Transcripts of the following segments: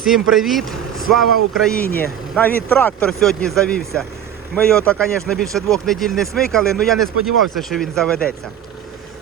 Всім привіт! Слава Україні! Навіть трактор сьогодні завівся. Ми його, то, звісно, більше двох неділь не смикали, але я не сподівався, що він заведеться.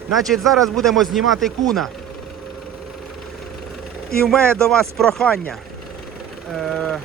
Значить, зараз будемо знімати куна. І в мене до вас прохання. Е...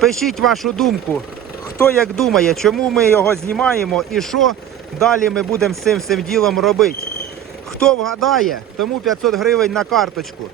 Пишіть вашу думку, хто як думає, чому ми його знімаємо і що далі ми будемо з цим всім ділом робити. Хто вгадає, тому 500 гривень на карточку.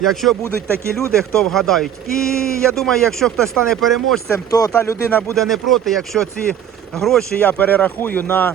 Якщо будуть такі люди, хто вгадають. І я думаю, якщо хтось стане переможцем, то та людина буде не проти, якщо ці гроші я перерахую на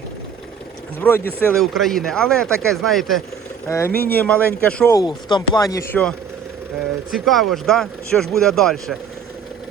Збройні Сили України. Але таке, знаєте, е, міні-маленьке шоу в тому плані, що е, цікаво ж, да? що ж буде далі.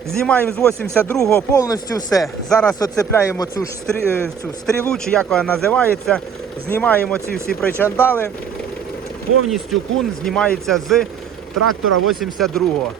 Знімаємо з 82-го повністю все. Зараз оцепляємо цю, ж стрі- е, цю стрілу, чи як вона називається. Знімаємо ці всі причандали. Повністю кун знімається з трактора 82-го.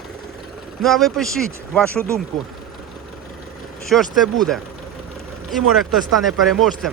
Ну а ви пишіть вашу думку. Що ж це буде? І може хтось стане переможцем.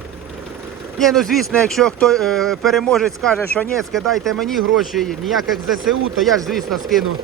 Ні, ну звісно, якщо хто е, переможець скаже, що ні, скидайте мені гроші, ніяких ЗСУ, то я ж, звісно, скину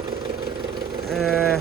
е,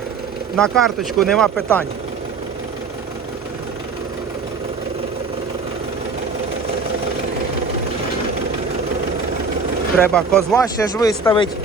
на карточку, нема питань. Треба козла ще ж виставити.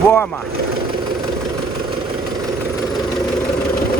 Бома.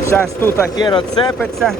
Зараз тут хер оцепиться.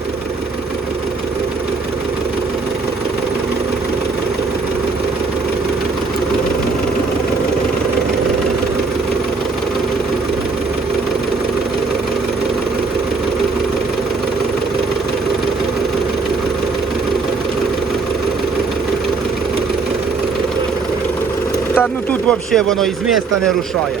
Та ну тут взагалі воно із міста не рушає.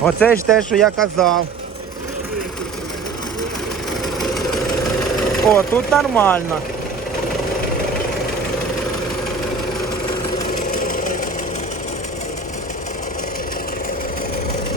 Оце ж те, що я казав. О, тут нормально.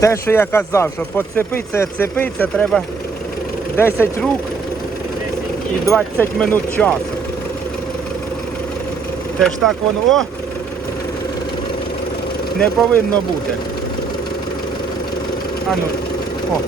Те, що я казав, що поцепитися, цепитися, треба 10 рук і 20 минут часу. Це ж так воно о! Не повинно бути. А ну, о.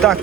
Так.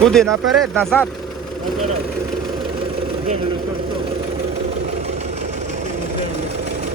Куди? Наперед, назад?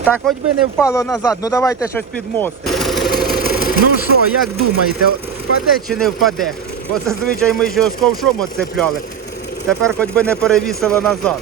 Так хоч би не впало назад, ну давайте щось підмостимо. Ну що, як думаєте, впаде чи не впаде? Бо зазвичай ми ще з ковшом оцепляли. Тепер хоч би не перевісило назад.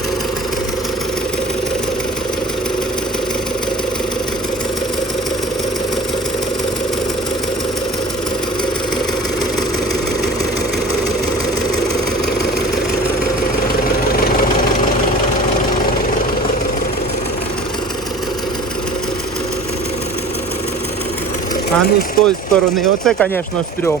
А ну з тої сторони, оце, звісно, стрьом.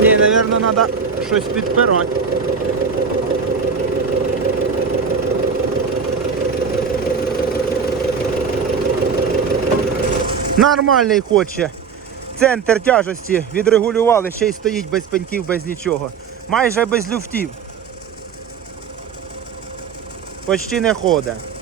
Ні, мабуть, треба щось підпирати. Нормальний хоче. Центр тяжесті відрегулювали, ще й стоїть без пеньків, без нічого. Майже без люфтів. Почти не ходить.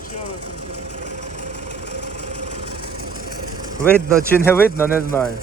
Видно чи не видно, не знаю.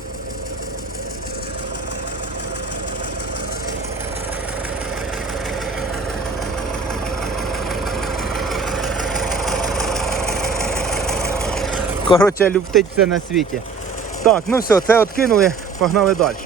Коротше, люптить все на світі. Так, ну все, це откинули, погнали далі.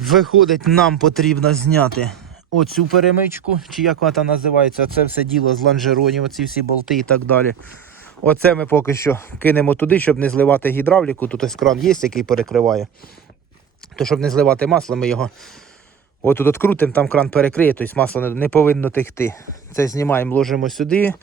Виходить, нам потрібно зняти оцю перемичку, чи як вона називається, це все діло з лонжеронів, оці всі болти і так далі. Оце ми поки що кинемо туди, щоб не зливати гідравліку. Тут ось кран є, який перекриває. То щоб не зливати масло, ми його отут открутимо, там кран перекриє, тобто масло не, повинно текти. Це знімаємо, ложимо сюди.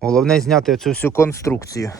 Головне зняти оцю всю конструкцію.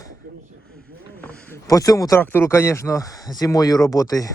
По цьому трактору, звісно, зимою роботи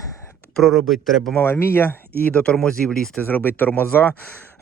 проробити треба мама мія і до тормозів лізти, зробити тормоза,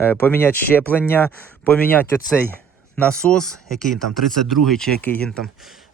е, поміняти щеплення, поміняти оцей насос, який він там 32-й чи який він там.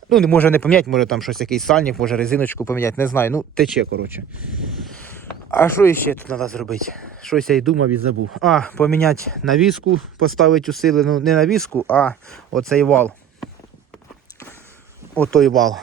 Ну, може не поміняти, може там щось якийсь сальник, може резиночку поміняти, не знаю. Ну, тече, коротше. А що ще тут треба зробити? Щось я й думав і забув. А, поміняти навіску, поставити усилену, не навіску, а оцей вал. Отой вал.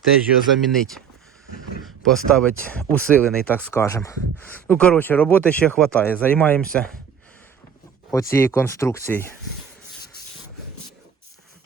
Теж його замінити. Поставити усилений, так скажем. Ну, коротше, роботи ще вистачає. Займаємося оцією конструкцією.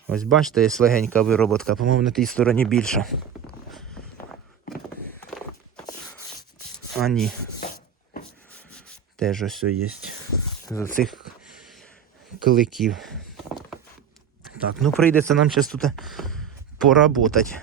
Ось бачите, є легенька вироботка, по-моєму, на тій стороні більша. А ні. Теж ось є. За цих кликів. Так, ну прийдеться нам зараз тут поработати.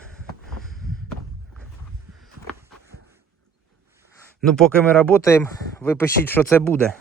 Ну, поки ми працюємо, ви пишіть, що це буде.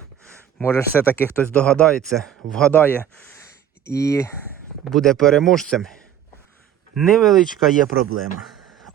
Може, все-таки хтось догадається, вгадає і буде переможцем. Невеличка є проблема.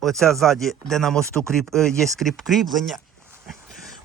Оця ззаді, де на мосту кріп... е, є скріп кріплення.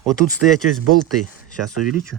Отут стоять ось болти. Зараз увеличу.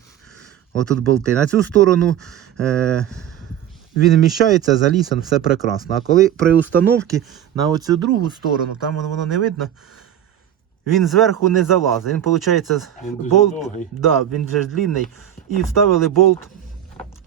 Отут болти. На цю сторону е... він вміщається, заліз, все прекрасно. А коли при установці на оцю другу сторону, там воно, не видно, він зверху не залазить. Він, виходить, Він болт. довгий. Да, він вже ж длинний. І вставили болт.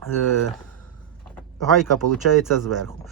Е... Гайка, виходить, зверху.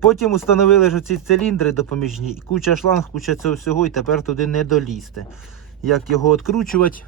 Потім установили ж ці циліндри допоміжні, куча шланг, куча цього всього, і тепер туди не долізти. Як його відкручувати?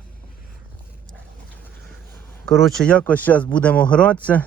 Коротше, якось зараз будемо гратися.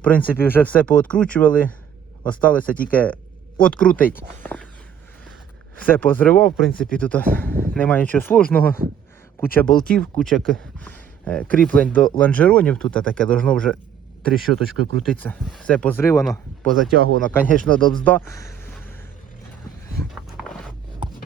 В принципі, вже все пооткручували. Осталося тільки відкрутити. Все позривав, в принципі, тут немає нічого сложного. Куча болтів, куча е, кріплень до лонжеронів. Тут таке должно вже трещоточкою крутитися. Все позривано, позатягувано, звісно, до бзда.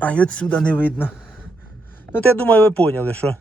А й отсюда не видно. Ну, я думаю, ви поняли, що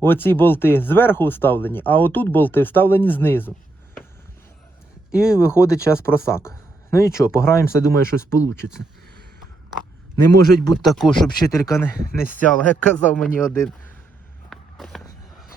оці болти зверху вставлені, а отут болти вставлені знизу. І виходить час просак. Ну нічого, пограємося, думаю, щось вийде. Не може бути такого, щоб вчителька не, не стяла, як казав мені один.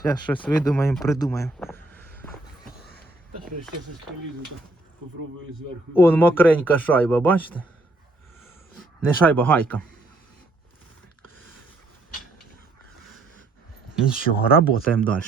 Зараз щось видумаємо, придумаємо. Ще щось полізу, то попробую зверху. Он мокренька шайба, бачите? Не шайба, гайка. Нічого, работаємо далі.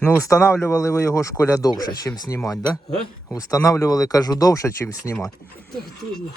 Ну, устанавливали ви його школя довше, ніж знімати, да? А? Устанавливали, кажу, довше, ніж знімати. Так трудно.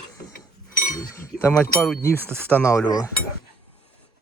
Та мать пару днів встановлювали.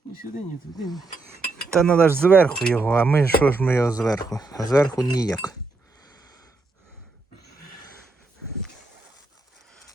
Ні сюди, ні туди. Та треба ж зверху його, а ми що ж ми його зверху? А зверху ніяк.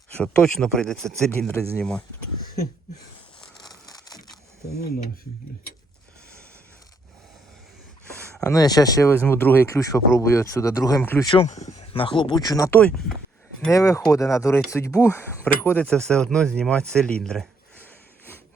Що точно прийдеться циліндри знімати. Та ну нафіг. А ну я зараз ще візьму другий ключ, попробую отсюда другим ключом. Нахлопучу на той. Не виходить на дурить судьбу, приходиться все одно знімати циліндри.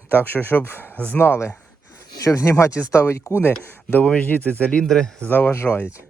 Так що, щоб знали, щоб знімати і ставити куни, допоміжні ці циліндри заважають.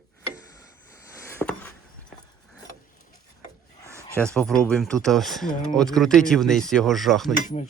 Зараз спробуємо тут ну, відкрутити і вниз його жахнути.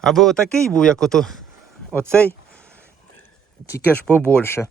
Аби отакий був, як ото оцей, тільки ж побольше.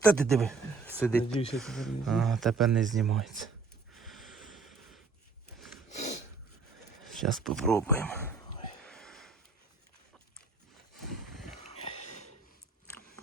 Та ти диви, сидить. Надіюся, тепер не А, тепер не знімається. Зараз попробуємо.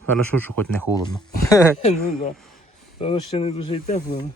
Хорошо, що хоч не холодно. Ну да. Та воно ще не дуже й тепло. ну.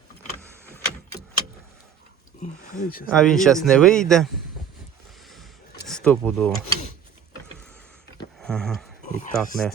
А він зараз не вийде. Стопудово. Ага. І так не.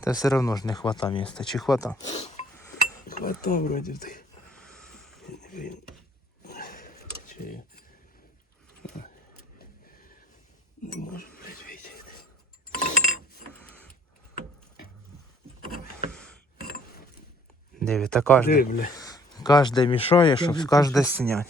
Та все одно ж не хвата міста. Чи хвата? Хватав вроді ти. Блін. Чи я? Не можу, блядь, витягти. Диви, та кожне, Де, бля? кожне мішає, щоб Кожен снять.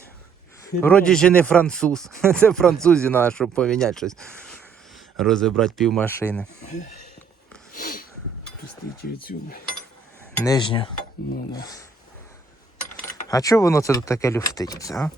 Вроді ж і не француз. Це французі треба, щоб поміняти щось. Розібрати півмашини. Пустити відсюди. Нижню. Ну, да. А чого воно це тут таке люфтиться, а?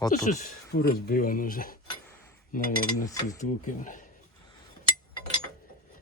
Та Отут. щось порозбивано вже. Наверно, ці втулки.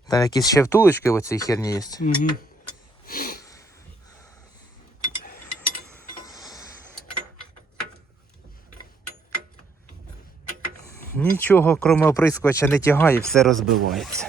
Там якісь ще втулочки в цій херні є. Угу. Нічого, крім оприскувача, не тягає, все розбивається.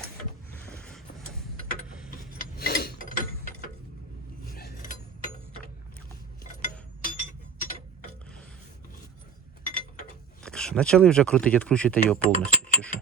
Що, почали вже крутити, відкручуйте його повністю, чи що?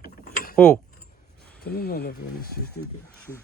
О, Та не треба повністю щоб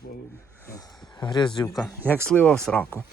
грязюка, як слива в сраку.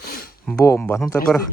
Бомба. Ну тепер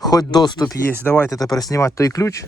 хоч доступ є. Давайте тепер знімати той ключ.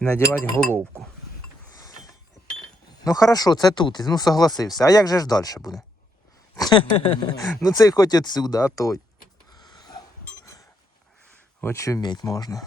І надівати головку. Ну хорошо, це тут, ну согласився. А як же ж далі буде? ну цей хоч отсюда, а той. Очуметь можна.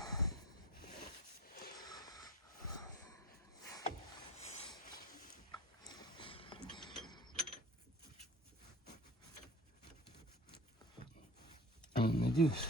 А, надіюсь.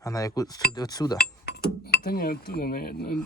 А на яку сюди отсюда? Та ні, оттуда, наверное.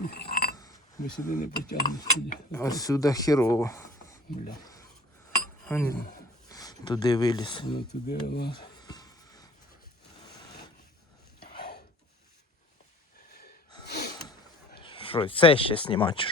Бо сюди не потягнеш тоді. Ось сюди херово. Бля. А ні, Туди виліз. Воно туди лаз. Що, це ще знімати?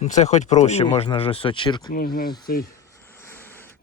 Ну це хоч проще, ні. можна ж ось очірк. Можна цей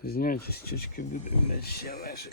зняти з чечки буде, блядь, ще легше.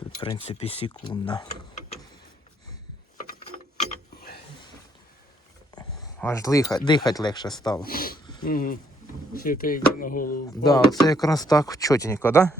Тут, в принципі, секунда. Аж дихати, дихати легше стало. Угу. Ще ти як на голову Да, це якраз так чотенько, да?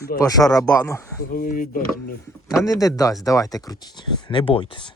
Да, По шарабану. по голові дасть, блядь. Та не, не дасть, давайте крутіть. Не бойтесь.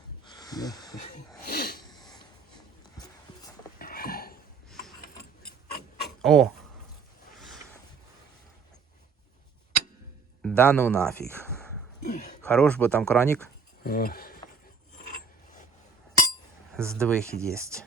О! Да ну нафіг. Хорош, бо там краник єсть.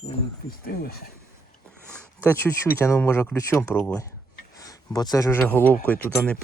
що воно відпустилося. Та чуть-чуть, а ну може ключом пробуй. Бо це ж уже головкою туди не.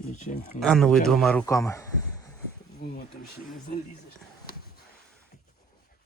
Нічим. А ну ви двома руками.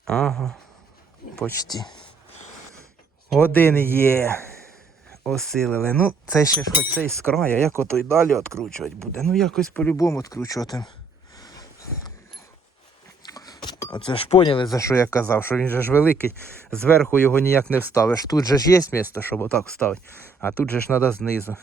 Ага. Почти. Один є. Осилили. Ну, це ще ж хоч цей з краю, як ото й далі відкручувати буде. Ну якось по-любому відкручувати. Оце ж поняли, за що я казав, що він же ж великий, зверху його ніяк не вставиш. Тут же ж є місце, щоб отак вставити, а тут же ж треба знизу.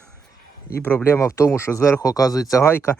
І проблема в тому, що зверху оказується гайка.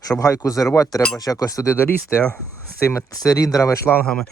Щоб гайку зірвати, треба ж якось туди долізти, а з цими циліндрами, шлангами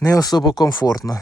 не особо комфортно.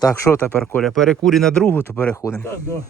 Так, що тепер, Коля? Перекурі на другу, то переходимо. Та да.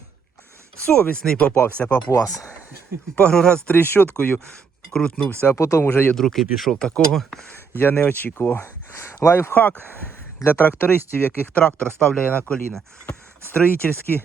Совісний попався папуас. Пару раз тріщоткою крутнувся, а потім уже й руки пішов. Такого я не очікував. Лайфхак для трактористів, яких трактор ставляє на коліна. Строїтельські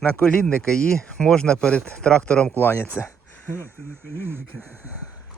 наколінники і можна перед трактором кланятися.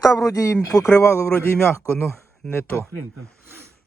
Та вроді їм покривало, вроді і м'яко, ну не то.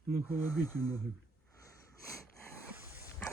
Ну холодить ноги.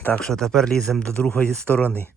Так що тепер ліземо до другої сторони.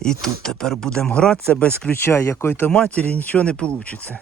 І тут тепер будемо гратися без ключа якої-то матері, нічого не вийде.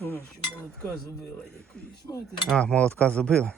Ой, що молотка забила якоїсь матері. А, молотка зубила.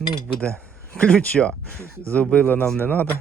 Ну, буде ключа. Зубила нам не треба.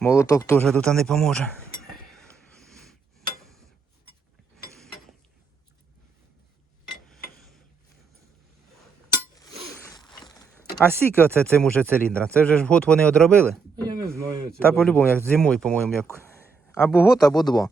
Молоток теж тут не поможе. А скільки оце цим уже циліндра? Це вже ж год вони одробили? Я не знаю. Та по-любому, як зимою, по-моєму, як Або год, або два.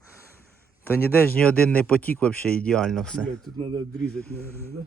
То ніде ж ні один не потік, взагалі ідеально все. Блядь, тут треба відрізати, мабуть, да?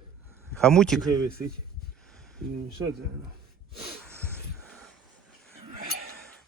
Хамутик. Хай висить. Ну, Що це?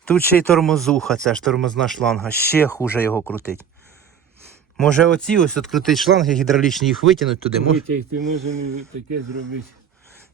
Тут ще й тормозуха, це ж тормозна шланга, ще хуже його крутить. Може оці ось відкрутить шланги гідравлічні, їх витягнуть туди, мож- Витягти можемо таке зробити.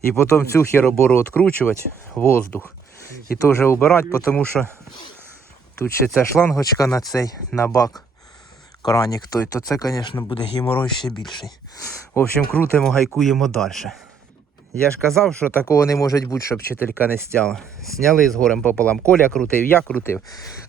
І потім цю херобору відкручувати, воздух. І теж убирати, тому що тут ще ця шлангочка на цей, на бак, кранік той, то це, звісно, буде геморой ще більший. В общем, крутимо, гайкуємо далі. Я ж казав, що такого не може бути, щоб вчителька не стяла. Сняли з горем пополам. Коля крутив, я крутив.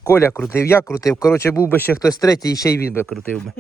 Коля крутив, я крутив. Коротше, був би ще хтось третій, і ще й він би крутив би.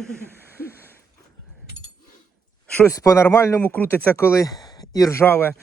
Щось по-нормальному крутиться, коли і ржаве.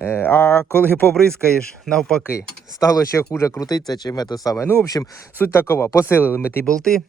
Е, А коли побризкаєш, навпаки, стало ще хуже крутитися, чим це саме. Ну, в общем, суть такова. Посилили ми ті болти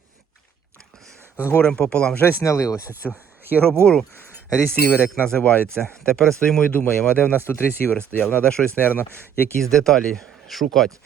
з горем пополам, вже сняли ось цю хіробуру, ресівер, як називається. Тепер стоїмо і думаємо, а де в нас тут ресівер стояв? Треба щось, мабуть, якісь деталі шукати.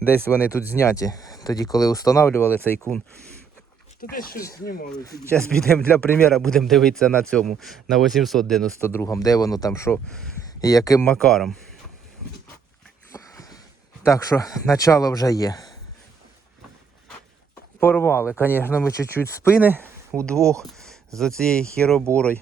Десь вони тут зняті, тоді, коли встановлювали цей кун. Та десь щось знімали. Зараз підемо для приміра, будемо дивитися на цьому, на 892-му, де воно там що і яким макаром. Так що начало вже є. Порвали, звісно, ми чуть-чуть спини удвох з оцією хіроборою.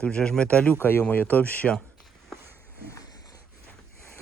Тут же ж металюка, йомою, то ще.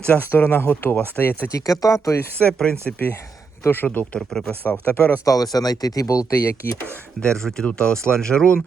Ця сторона готова. Стається тільки та, то і все, в принципі, то, що доктор приписав. Тепер осталося знайти ті болти, які держать тут ось ланжерон,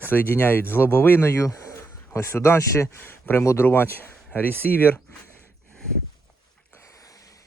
соєдиняють з лобовиною. Ось сюди ще примудрувати ресівер.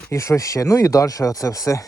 І що ще? Ну і далі оце все.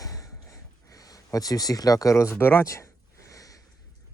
Оці всі хляки розбирати,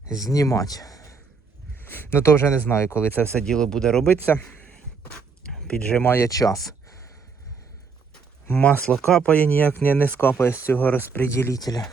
знімати. Ну то вже не знаю, коли це все діло буде робитися. Піджимає час. Масло капає, ніяк не, не скапає з цього розпреділителя.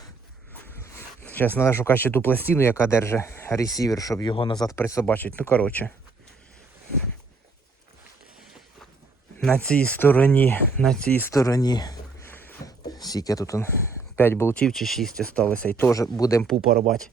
Зараз треба шукати ще ту пластину, яка держить ресівер, щоб його назад присобачити. Ну, коротше. На цій стороні, на цій стороні. Скільки тут он, 5 болтів чи 6 осталося. І теж будемо пупа рубати.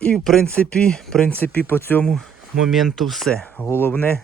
І в принципі, в принципі, по цьому моменту все. Головне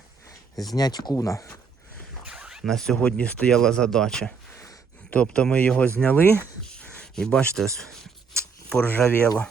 зняти куна. На сьогодні стояла задача. Тобто ми його зняли і бачите, ось поржавіло.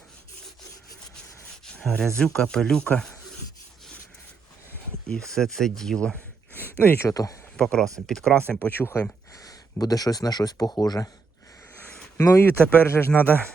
Грязюка, пилюка. І все це діло. Ну нічого то, покрасимо, підкрасимо, почухаємо. Буде щось на щось похоже. Ну і тепер же ж треба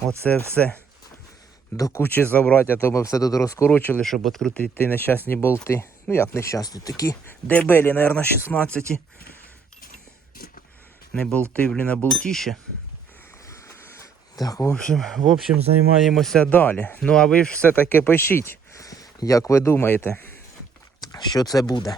оце все до кучі забрати, а то ми все тут розкорочили, щоб відкрутити ті нещасні болти. Ну як нещасні, такі дебелі, мабуть, 16. Не болти, блін, а болтіще. Так, в общем, в общем, займаємося далі. Ну а ви ж все-таки пишіть, як ви думаєте, що це буде.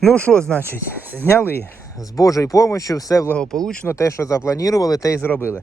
Ну що, значить, зняли з Божою допомогою, все благополучно, те, що запланували, те й зробили.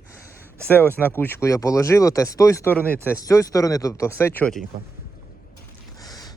Все ось на кучку я положив, те з тої сторони, це з цієї сторони, тобто все чотенько.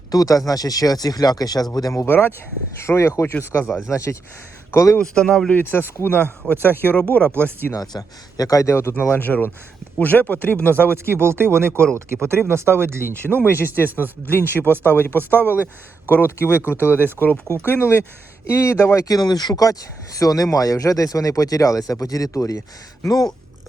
Тут, а, значить, ще оці хляки зараз будемо убирати. Що я хочу сказати? Значить, коли встановлюється скуна оця хіробора, пластина, оця, яка йде отут на ланжерон, уже потрібно заводські болти, вони короткі, потрібно ставити длінші. Ну, ми ж, звісно, длінші поставити поставили, короткі викрутили, десь коробку вкинули. І давай кинули шукати. Все, немає. Вже десь вони потерялися по території. Ну,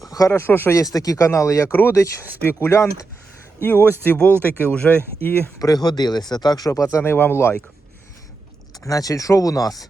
хорошо, що є такі канали, як Родич, Спекулянт. І ось ці болтики вже і пригодилися. Так що, пацани, вам лайк. Значить, що у нас?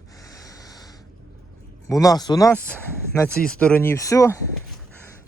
У нас у нас на цій стороні все.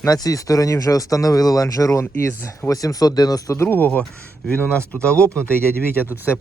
На цій стороні вже встановили ланжерон із 892-го. Він у нас тут лопнутий. Дядь Вітя тут все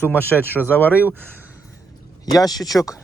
сумасшедше заварив. Ящичок.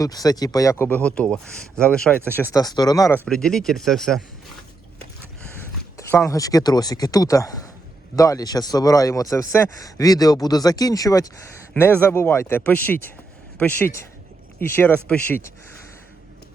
Тут все типу, якоби готово. Залишається ще та сторона, розпреділитель, це все. Шлангочки, тросики. Тут далі зараз збираємо це все. Відео буду закінчувати. Не забувайте, пишіть, пишіть і ще раз пишіть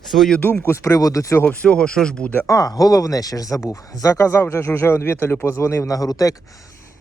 свою думку з приводу цього всього, що ж буде. А, головне ще ж забув. Заказав же ж уже Віталю позвонив на Грутек.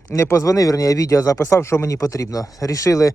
Не позвонив, верні, я відео записав, що мені потрібно. Рішили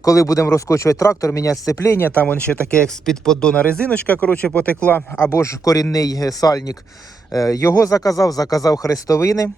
Коли будемо розкочувати трактор, міняти сцепління, там он ще таке, як з-під поддона резиночка коротше, потекла, або ж корінний е, сальник. Е, Його заказав, заказав хрестовини,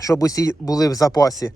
щоб усі були в запасі.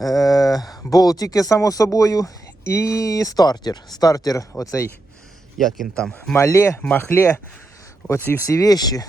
Е, болтики, само собою, і стартер. Стартер, оцей, як він там, мале, махле, оці всі вещі.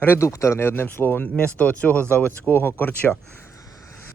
Редукторний, одним словом, вмісто цього заводського корча.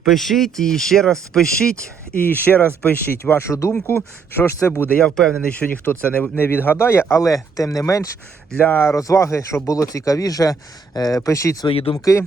Пишіть і ще раз пишіть, і ще раз пишіть вашу думку, що ж це буде. Я впевнений, що ніхто це не, відгадає, але тим не менш для розваги, щоб було цікавіше, е, пишіть свої думки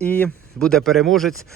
і буде переможець.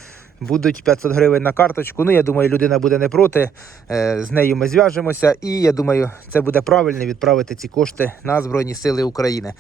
Будуть 500 гривень на карточку. Ну, я думаю, людина буде не проти. Е, З нею ми зв'яжемося, і я думаю, це буде правильно відправити ці кошти на Збройні Сили України.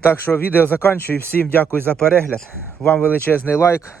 Так що відео заканчую. Всім дякую за перегляд. Вам величезний лайк.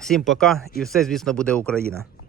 Всім пока і все, звісно, буде Україна.